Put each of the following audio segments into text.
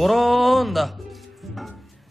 бұрын да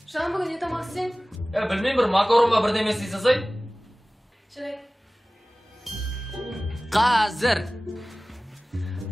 Жан бүгін не тамақ істейін? е білмеймін бір макарон ба бірдеме істей салсай Жарайды. қазір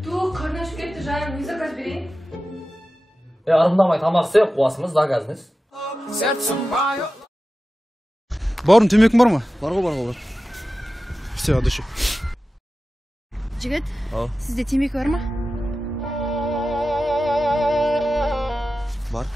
Ту, қарны ашып кетті жаным, не заказ берейін? е ырымдамай тамақ істе қуасымыз заказыңыз бауырым темекің бар ма? Бар ғой бар ғой бар все отдыхай жігіт сізде темекі бар ма? Бар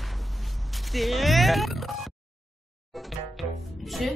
Әпше,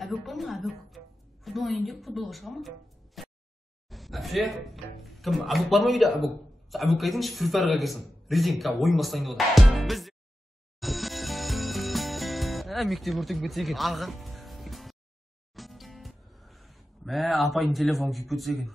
әбек бар ма, әбек? Футбол ойнайын деп, футболға шыға ма? әпше кім әбук бар ма үйде әбук әбукке айтыңызшы фри фаерға кірсін рейтингке ойын бастайын деп отыр ә, мектеп өртеп кетсе екен аға мә апайдың телефоны күйіп кетсе екен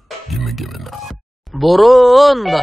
бұрын да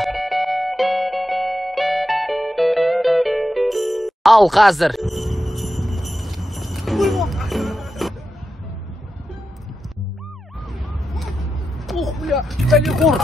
ал қазір. Ух бля далеко